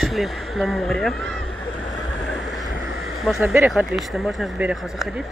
Пришли на море. Можно берег отличный, можно с берега заходить.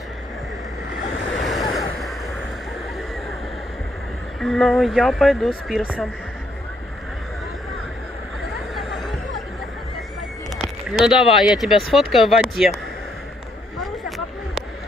Но я пойду с пирса. Ну давай, я тебя сфоткаю в воде. Маруся.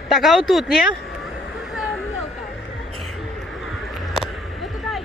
Так, а вот тут, не? Такая мелкая.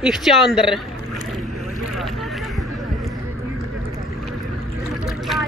Вот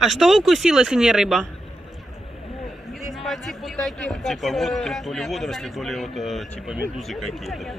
А что укусила, если не рыба? Здесь по типу таких, как... Типа вот э, то ли водоросли, то ли вот э, типа медузы какие-то.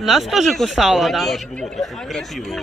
Нас тоже кусала, да? Ваш было, как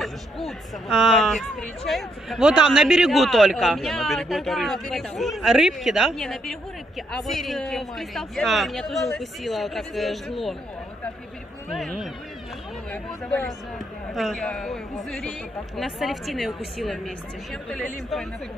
жгутся, вот А. встречаются. как Вот там, на берегу Да, только. у меня На берегу это рыбки. этом- А Рыбки, да? Не, на берегу рыбки, а вот Серенькие э, в кристалл А. меня тоже укусило, вот так э, жгло. Вот так и переплываешь, такие пузыри. Нас с Алевтиной укусило вместе.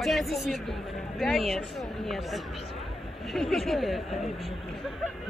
За сиську. Нет, нет.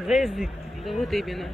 За язык. Да вот именно.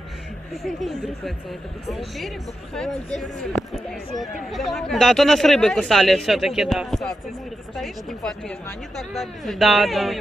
А Да, то нас рыбы кусали все-таки, да. стоишь неподвижно, они тогда. Да, да.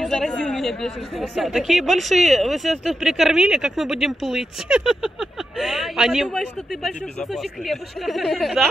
И заразил меня бешенством. Такие большие, вы сейчас тут прикормили, как мы будем плыть. Я Они- подумала, что ты большой кусочек хлебушка. Да?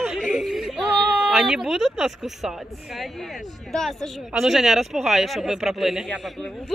Они будут нас кусать? Конечно. Да, сажу. А ну, Женя, распугай, чтобы мы проплыли. Я поплыву.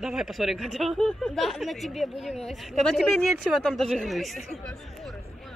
Давай посмотрим, Катя. Да, на тебе будем. Да на тебе нечего там даже грызть.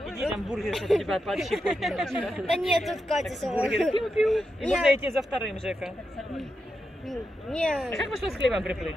Иди там бургер, что тебя подщипают немножко. Да нет, тут Катя сама. Бургер пиу-пиу. И Я- можно идти за вторым, Жека. А Не, как вы что с хлебом приплыли?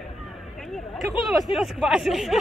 Как он у вас не расквасился?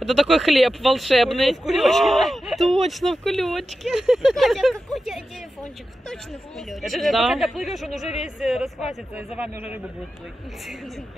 Это такой хлеб волшебный. В кулечке? Точно, в кулечке. Катя, какой у тебя телефончик? Точно в кулечке. Да. пока доплывешь, он уже весь э, расхватится, и за вами уже рыба будет плыть.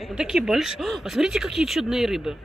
Вот такие большие. А смотрите, какие чудные рыбы.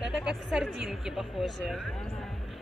Это как сардинки похожие.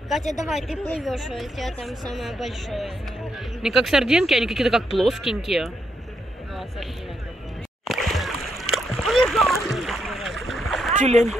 Катя, давай, ты плывешь, у тебя там самое большое. Не как сардинки, они какие-то как плоскенькие. Ну, а сардинок какой? Тюлень.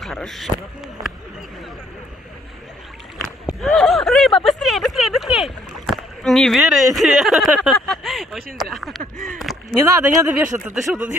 Хорошо. Рыба, быстрее, быстрее, быстрее! Не верите? Очень зря. Не надо, не надо вешаться. Ты что тут?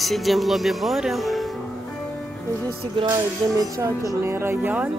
Мы сидим в лобби-баре. Здесь играет замечательный рояль.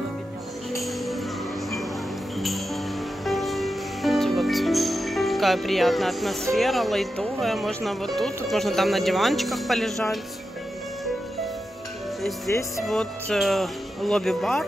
Вот такая приятная атмосфера, лайтовая. Можно вот тут, тут можно там на диванчиках полежать. И Здесь вот э, лобби-бар.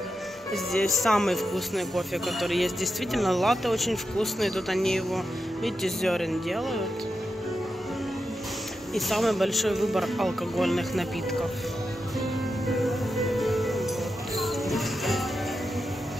Здесь самый вкусный кофе, который есть. Действительно, латте очень вкусный. Тут они его, видите, зерен делают. И самый большой выбор алкогольных напитков.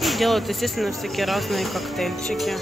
И делают, естественно, всякие разные коктейльчики.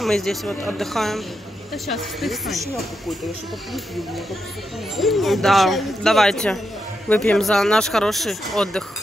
Мы здесь вот отдыхаем. Да сейчас, встань. Да, давайте выпьем за наш хороший отдых.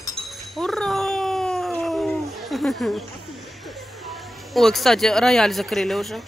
Ой, кстати, рояль закрыли уже.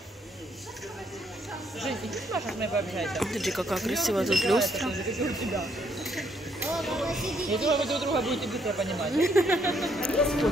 Смотри, какая красивая тут люстра.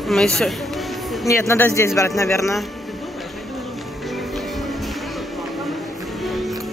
Мы еще... Нет, надо здесь брать, наверное.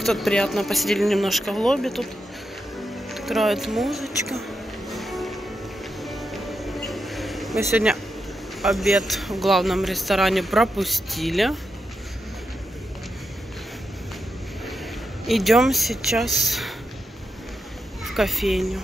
Тут приятно посидели немножко в лобби. Тут играет музычка. Мы сегодня обед в главном ресторане пропустили. Идем сейчас в кофейню.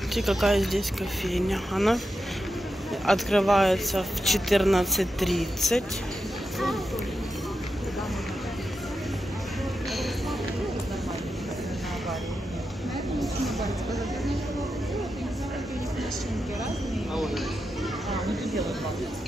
Смотрите, какая здесь кофейня. Она открывается в 14.30.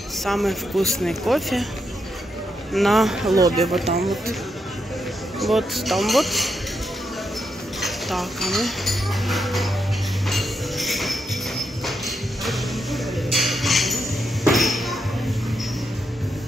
Самый вкусный кофе на лобби. Вот там вот. Вот там вот. Так, а мы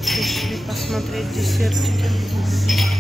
пришли посмотреть десертики.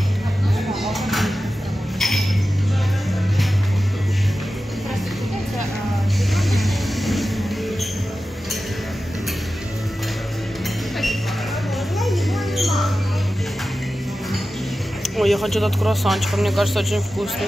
Я хочу этот круассанчик, мне кажется, очень вкусный.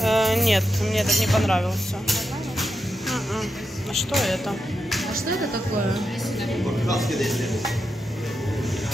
Э, нет, мне этот не понравился. М-м. А что это? А что это такое?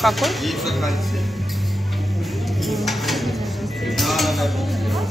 Какой?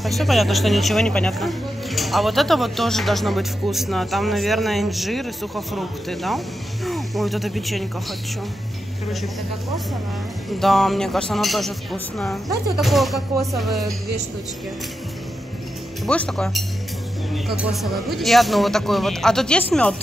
А все понятно, что ничего не понятно. А вот это вот тоже должно быть вкусно. Там, наверное, инжир и сухофрукты, да? Ой, вот это печенька хочу. Это кокосовое. Да, мне кажется, она тоже вкусная. Дайте вот такого кокосовые две штучки. Ты будешь такое? Кокосовое будешь? И одну вот такую вот. А тут есть мед?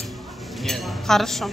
Нет. Хорошо.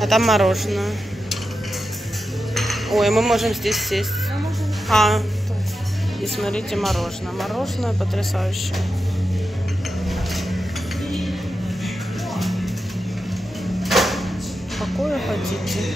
А там мороженое. Ой, мы можем здесь сесть. А, и смотрите, мороженое. Мороженое потрясающее. Какое хотите?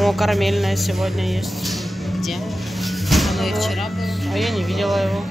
О, карамельное сегодня есть. Где? Оно и вчера было. А я не видела его.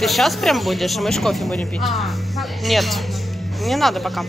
Ты сейчас прям будешь, а мы ж кофе будем пить? А, Нет, не надо пока.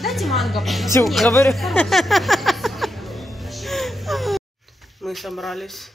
дайте манго. Нет, говорю. Мы собрались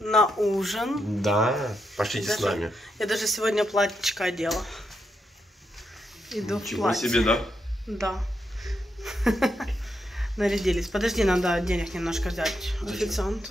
на ужин. Да, пошлите с Даже- нами. Я даже сегодня платьечко одела. Иду в Ничего платье. себе, да? Да. Нарядились. Подожди, надо денег немножко взять официанту.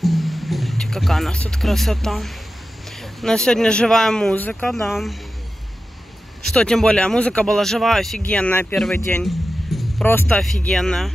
Смотрите, Какая у нас тут красота. У нас сегодня живая музыка, да. Что, тем более, музыка была живая, офигенная первый день. Просто офигенная.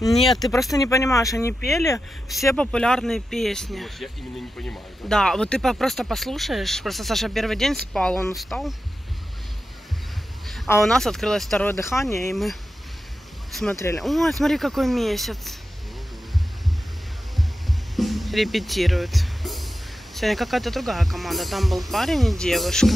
Нет, ты просто не понимаешь, они пели все популярные песни. Я именно не понимаю. Да, вот ты просто послушаешь. Просто Саша первый день спал, он встал. А у нас открылось второе дыхание, и мы смотрели. Ой, смотри, какой месяц. Репетируют. Сегодня какая-то другая команда. Там был парень и девушка.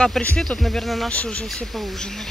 Пока пришли, тут, наверное, наши уже все поужинали.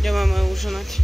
Идем мы ужинать.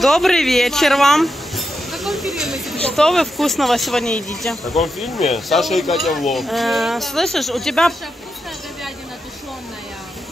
Добрый вечер вам. Что вы вкусного сегодня едите? В таком фильме Саша и Катя Влог. Э, слышишь, у тебя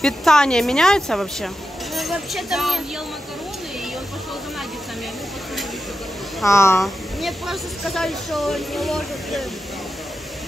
питание меняется вообще? Ну, вообще-то Да, он ел макароны, и он пошел за наггетсами, а мы подсунули макароны. А, мне просто сказали, что не ложат э,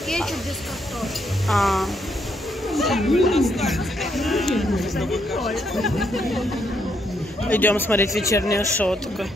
кетчуп без картошки. а. Идем смотреть вечернее шоу такое.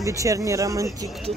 Вечерний романтик тут.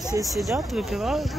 Все сидят, выпивают.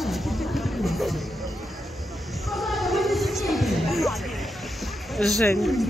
Женя.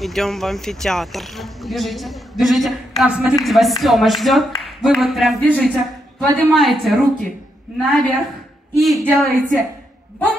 Идем в амфитеатр. Бежите, бежите. Там, смотрите, вас Сема ждет. Вы вот прям бежите, поднимаете руки наверх и делаете бум,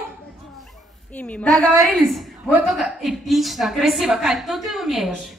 И мимо. Договорились? Вот только эпично, красиво. Кать, ну ты умеешь.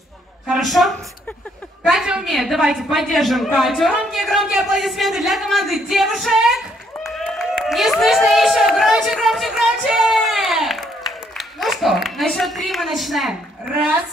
Хорошо? Катя умеет. Давайте поддержим Катю. Громкие, громкие аплодисменты для команды девушек. Не слышно еще. Громче, громче, громче. Ну что, на счет три мы начинаем. Раз,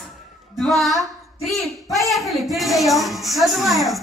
два, три. Поехали. Передаем. Надуваем.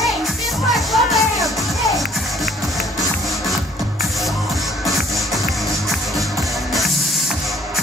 Эй.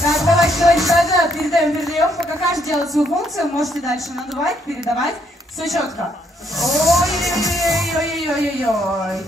Так, давайте, давайте, да, да, передаем, передаем. Пока каждый делает свою функцию, можете дальше надувать, передавать. Все четко. Ой-ой-ой-ой-ой-ой.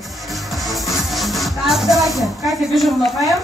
Так, давайте, Катя, бежим, лопаем.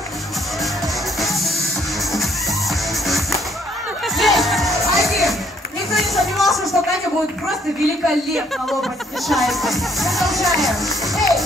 Сомневался, что Катя будет просто великолепно лопать мешает. Продолжаем. Эй!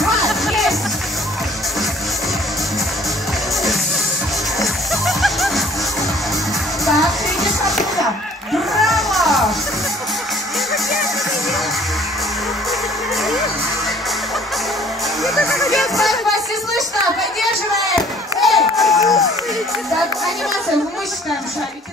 Два! Есть! Считаем шарики.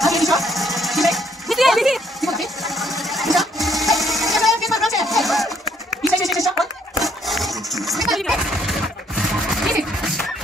А, еще? Беги, беги! Тимон, беги. Еще. Эй, держаем, без погромче. Еще, еще, еще, еще. Вот. Десять.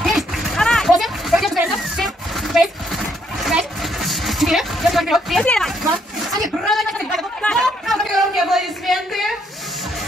Девять. Восемь. Давай, держи, Семь. Шесть. Пять. Четыре. Держи, вперед. Три. Два. Один. Катя. Браво, громкие аплодисменты.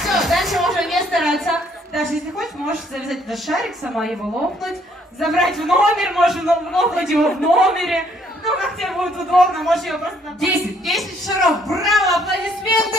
Все, дальше можно не стараться. Даже если хочешь, можешь завязать этот шарик, сама его лопнуть, забрать в номер, можешь ло- лопнуть его в номере. Ну, как тебе будет удобно, можешь его просто... на- 10, 10 шаров, браво, аплодисменты!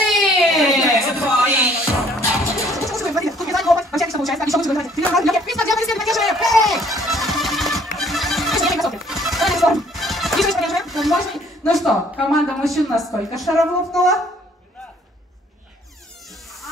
Ну, Ну что, команда мужчин на сколько шаров лопнула?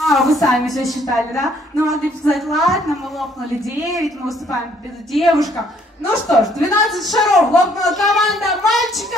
А, вы сами все считали, да? Ну, могли сказать, ладно, мы лопнули 9, мы уступаем победу девушкам. Ну что ж, 12 шаров лопнула команда мальчика!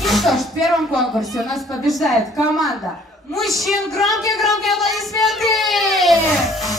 И что ж, в первом конкурсе у нас побеждает команда мужчин. Громкие-громкие аплодисменты!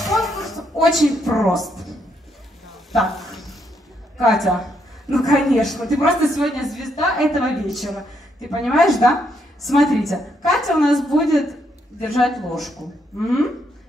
Конкурс очень прост. Так, Катя, ну конечно, ты просто сегодня звезда этого вечера. Ты понимаешь, да? Смотрите, Катя у нас будет держать ложку.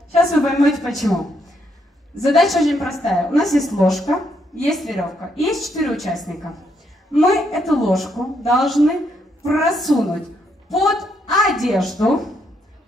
Сейчас вы поймете почему. Задача очень простая. У нас есть ложка, есть веревка, есть четыре участника. Мы эту ложку должны просунуть под одежду,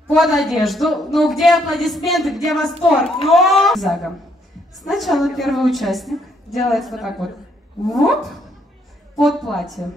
под одежду. Ну, где аплодисменты, где восторг? Но... Загом. Сначала первый участник делает вот так вот. Вот. Под платье.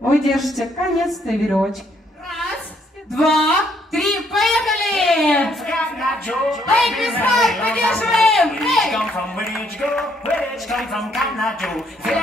Вы держите конец этой веревочки. Раз, два, три, поехали! Эй, Крисмар, поддерживаем! Эй!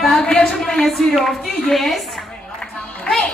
Так, держим конец веревки, есть. Эй!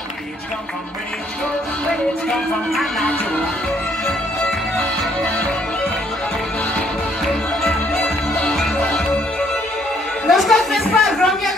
Ну что, Крисмар, громкие,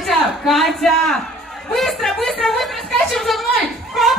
Катя, Катя! Быстро, быстро, быстро скачем за мной! Хоп!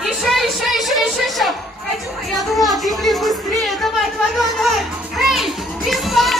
Еще, еще, еще, еще, еще! Катюха, я думала, ты, блин, быстрее! Давай, давай, давай, давай! Эй, Крисмар!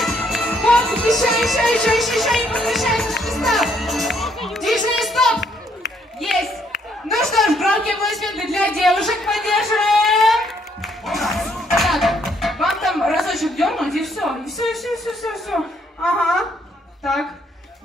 Хоп, еще, еще, еще, еще, еще, не возвращайся с места! Диджей, стоп! Есть! Ну что ж, громкие аплодисменты для девушек поддерживаем! Так, вам там разочек дернуть, и все, и все, и все, и все, все, все. Ага. Так,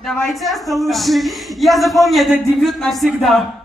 давайте, кто лучше. Я запомню этот дебют навсегда.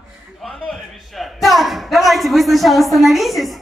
Так, давайте, вы сначала остановитесь.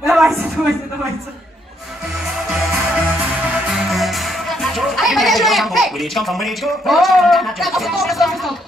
Давайте, давайте, давайте.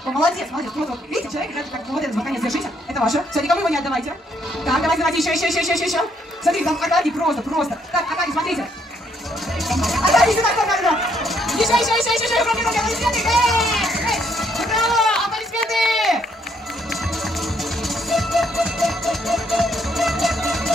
Молодец, молодец. Вот, вот. Видите, человек играет как вот этот, наконец, держите. Это ваше. Все, никому его не отдавайте. Так, давайте, давайте, еще, еще, еще, еще, еще, еще. Смотрите, там Акади просто, просто. Так, Акади, смотрите. Акади, сюда, сюда, сюда. Еще, еще, еще, еще, еще, громко, громко, аплодисменты. Эй, эй, браво, аплодисменты.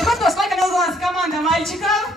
Ну что, сколько у нас команда мальчиков?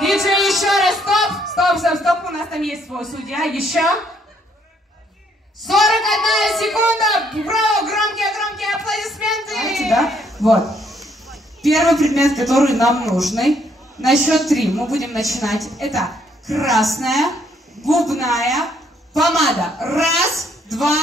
Диджей, еще раз, стоп, стоп, стоп, стоп, у нас там есть свой судья, еще. 41 секунда! Браво! Громкие, громкие аплодисменты! да? Вот. Первый предмет, который нам нужный. На счет три мы будем начинать. Это красная губная помада. Раз, два,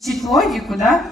Учить логику, да?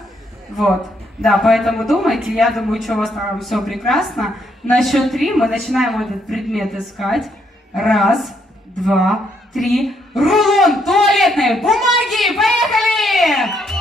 Вот. Да, поэтому думайте, я думаю, что у вас там все прекрасно. На счет три мы начинаем этот предмет искать. Раз, два, три. Рулон туалетной бумаги! Поехали!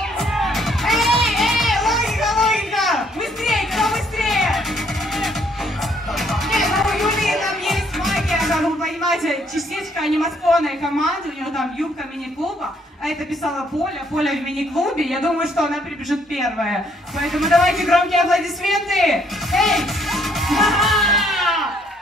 Как вы понимаете, частичка анимационной команды, у нее там юбка мини-клуба, а это писала Поля, Поля в мини-клубе, я думаю, что она прибежит первая. Поэтому давайте громкие аплодисменты! Эй!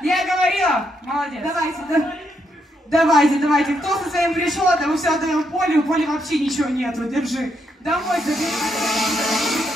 Я говорила! Молодец! Давайте, да. Давайте, давайте, кто со своим пришел, это мы все отдаем Поле, у Поли вообще ничего нету, держи. Домой забери.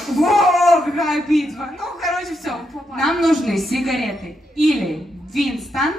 Во, какая битва. Ну, короче, все. Нам нужны сигареты или Винстон,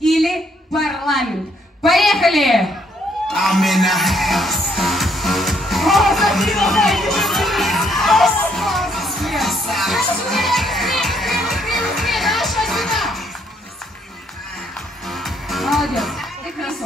или парламент. Поехали! Молодец.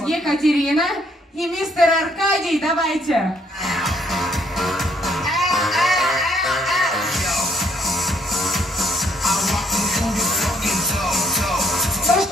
Екатерина и мистер Аркадий, давайте.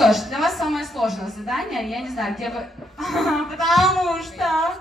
Что ж, для вас самое сложное задание. Я не знаю, где вы... Потому что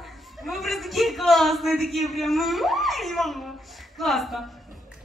вы просто такие классные, такие прям... ну, ой, Не могу. Классно.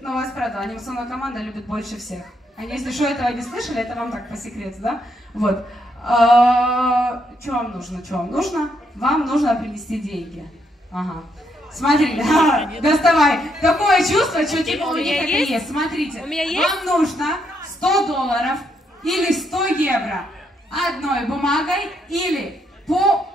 Но у вас, правда, анимационная команда любит больше всех. Они, если что, этого не слышали, это вам так по секрету, да? Вот. А, Что вам нужно? Что вам нужно? Вам нужно принести деньги. Ага. Смотри, доставай. Такое чувство, что типа у них это есть. Смотрите, У меня есть? вам нужно 100 долларов или 100 евро одной бумагой или по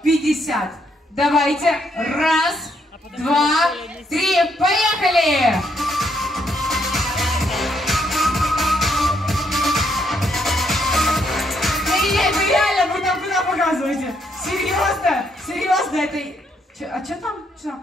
50. Давайте. Раз, два, три. Поехали! Эй, вы реально, вы там куда показываете? Серьезно? Серьезно? Это... А что там? Что?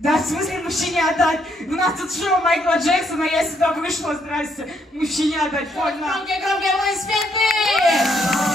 Да, в смысле мужчине отдать? У нас тут шоу Майкла Джексона, я сюда вышла, здрасте. Мужчине отдать, понял? Громкие, громкие аплодисменты!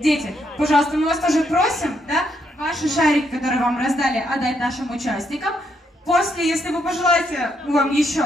Дети, пожалуйста, мы вас тоже просим, да, ваши шарики, которые вам раздали, отдать нашим участникам. После, если вы пожелаете, мы вам еще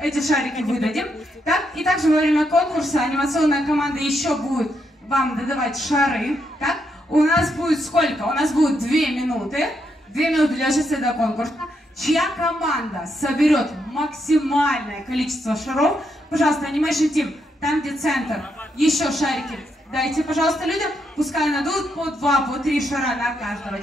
эти шарики выдадим. Так? И также во время конкурса анимационная команда еще будет вам додавать шары. Так? У нас будет сколько? У нас будет две минуты. Две минуты для участия конкурса. Чья команда соберет максимальное количество шаров, пожалуйста, Animation Team, там где центр, еще шарики дайте, пожалуйста, людям, пускай надуют по два, по три шара на каждого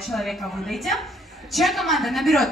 человека выдайте. Чья команда наберет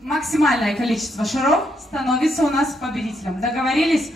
максимальное количество шаров, становится у нас победителем. Договорились?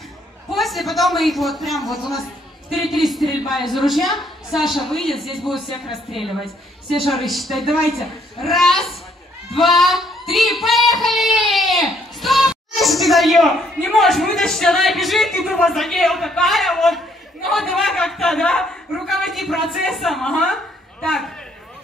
После потом мы их вот прям вот у нас 3-3 стрельба из ружья. Саша выйдет, здесь будет всех расстреливать. Все шары считать. Давайте. Раз, два, три, поехали! Стоп! Знаешь, ты даю, не можешь вытащить, она бежит, ты тупо за ней, вот такая вот. Ну, давай как-то, да, процессом, ага. Так,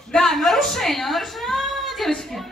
да, нарушение, нарушение, а, девочки.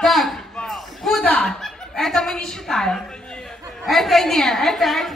Так, куда? Это мы не считаем. Это не, это,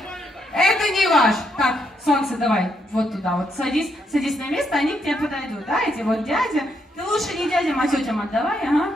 это не ваш. Так, солнце, давай, вот туда, вот садись, садись на место, они к тебе подойдут, да, эти вот дядя. Ты лучше не дядям, а тетям отдавай, ага.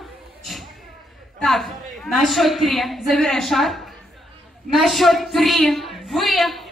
Так, на счет три забирай шар. На счет три вы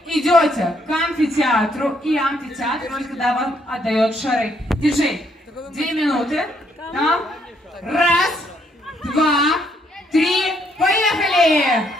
идете к амфитеатру, и амфитеатр только когда вам отдает шары. Держи. Две минуты. Да. Раз, два, три, поехали!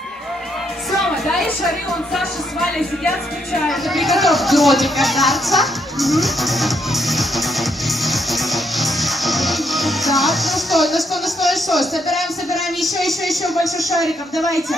Сема, дай шары, он Саша с Валей сидят, скучают. Приготовь дротик отдаться. Так, ну что, ну что, ну что, ну что, собираем, собираем еще, еще, еще больше шариков, давайте.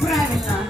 Правильно.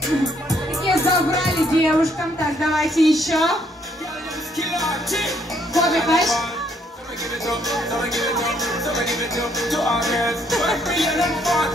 Такие забрали девушкам. Так, давайте еще. Коби, знаешь?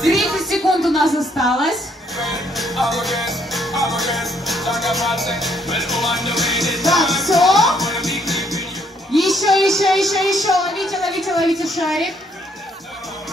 30 секунд у нас осталось. Так, все. Еще, еще, еще, еще. Ловите, ловите, ловите шарик.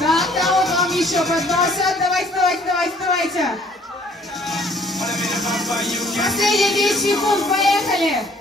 Так, там вот вам еще подносят. Давайте, давайте, давайте, давайте. Последние 10 секунд, поехали.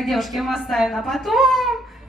Так, девушки, мы оставим на потом.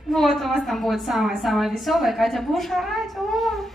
Вот, у вас там будет самое-самое веселое. Катя, будешь орать? О.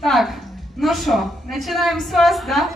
Так, ну что, начинаем с вас, да?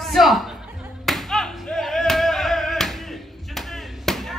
Все.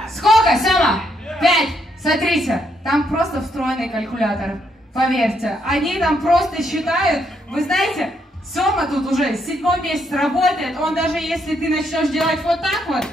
Сколько, Сема? Пять. Смотрите, там просто встроенный калькулятор. Поверьте, они там просто считают. Вы знаете, Сема тут уже седьмой месяц работает. Он даже если ты начнешь делать вот так вот,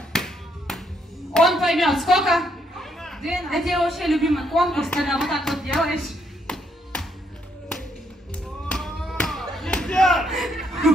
он поймет, сколько? А тебе вообще любимый конкурс, когда вот так вот делаешь?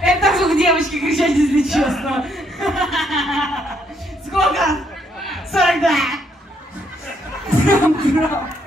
Это звук девочки кричать, если честно. Сколько? 42.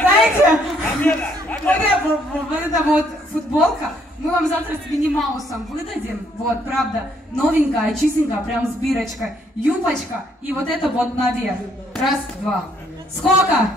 Знаете, вот, это, вот эта вот футболка, мы вам завтра с Мини Маусом выдадим. Вот, правда, новенькая, чистенькая, прям с бирочкой. Юбочка и вот это вот наверх. Раз, два. Сколько?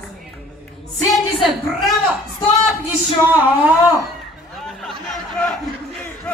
70, браво! Стоп, еще!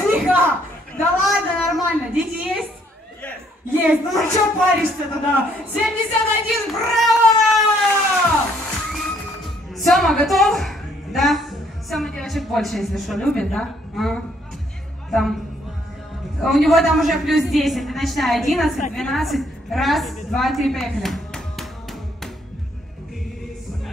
Тихо! Да ладно, нормально. Дети есть? Есть. Ну, ну что паришься тогда? 71, браво! Сема, готов? Да? Сема девочек больше, если что, любит, да? А? Там. У него там уже плюс 10. Ты начинай. 11, 12. Раз, два, три, поехали.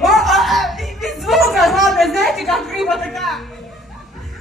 О, а, а, без звука, главное, знаете, как рыба такая.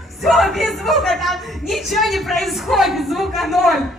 Все, без звука, там ничего не происходит, звука ноль.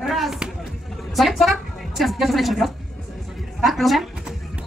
Раз. Смотри, сколько? Сейчас, я смотрю, вперед. Так, продолжаем.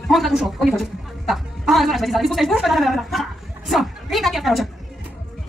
Он куда ушел, он не хочет. Так, ага, разворачивайся, не спускай пушку, да, да, да, да. Все, и как я, короче.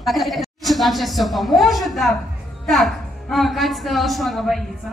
Так, это, это, это. Нам сейчас все поможет, да. Так, а, Катя сказала, что она боится.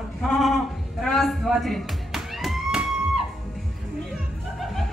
Раз, два, три.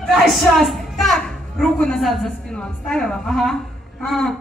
Да, сейчас. Так, руку назад за спину отставила. Ага. Ага.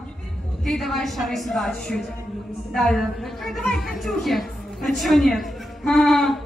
Ты давай шары сюда чуть-чуть. Да, да. да. Давай, Катюхи. А чё нет? Ага.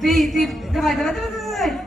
Ты, ты, давай, давай, давай, давай.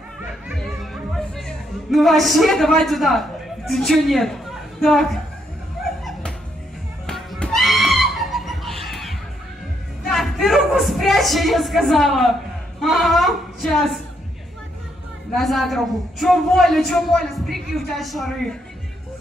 Ну вообще, давай туда. Ты чё нет? Так. Так, ты руку спрячь, я сказала. Ага, сейчас. Назад руку. Чё больно, чё больно? Спрыгни, у тебя шары.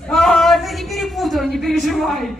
А, ты не перепутай, не переживай.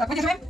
Так, выдерживаем.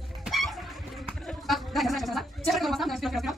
Так, да, держи, держи, держи. Держи голову в основном, вперед, вперед, вперед.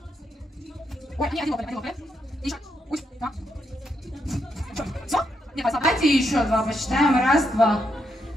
Ой, не, один лоб, один лоб, Еще. Уч, два. Все? Нет, Давайте еще два посчитаем. Раз, два.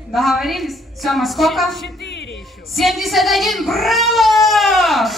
Договорились? Сема, сколько? Четыре. 71, браво!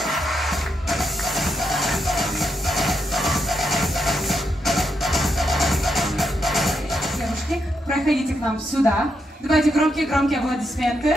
Девушки, проходите к нам сюда. Давайте громкие-громкие аплодисменты.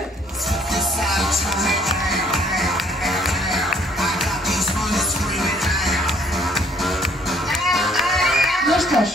Ну что ж,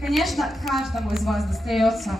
конечно, каждому из вас достается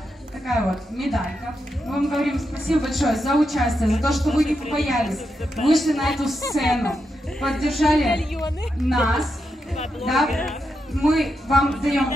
такая вот медалька. Мы вам говорим спасибо большое за участие, за то, что вы не побоялись, вышли на эту сцену, поддержали нас. Да? Мы вам даем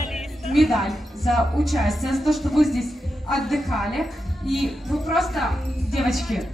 медаль за участие, за то, что вы здесь отдыхали. И вы просто, девочки,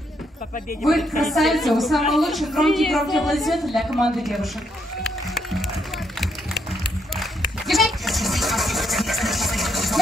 вы красавицы, вы самые лучшие, громкие-громкие аплодисменты для команды девушек.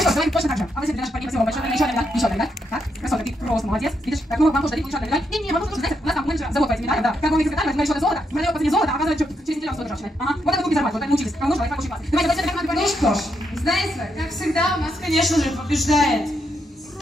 Что, говорим точно так же. А вы себе парни, спасибо вам большое. Еще одна медаль, еще одна медаль. Так, красотка, ты просто молодец. Видишь? Так, ну, вам тоже дадим еще одна медаль. Не-не, вам тоже, знаете, у нас там менеджер завод по этим медалям, да. Как вы секретарь, возьмали еще одно золото, продает по цене золота, а оказывается, через неделю он стоит дешевле. Ага, вот это вы зарабатывать, вот так научились. Кому нужно, это очень классно. Давайте, давайте, давайте, Ну что ж, знаете, как всегда, у нас, конечно же, побеждает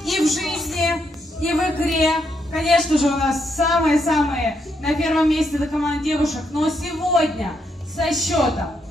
и в жизни, и в игре. Конечно же, у нас самые-самые на первом месте это команда девушек. Но сегодня со счетом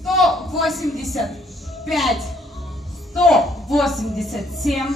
185, 187,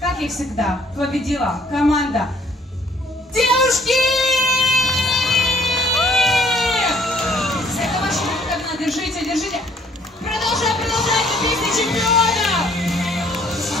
как и всегда, победила команда девушки! Это ваша команда. Держите, держите. Продолжаем, продолжаем. Песня чемпионов.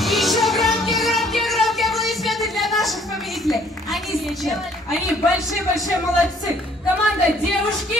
Еще громкие, громкие, громкие аплодисменты для наших победителей. Они здесь, они большие-большие молодцы. Команда девушек.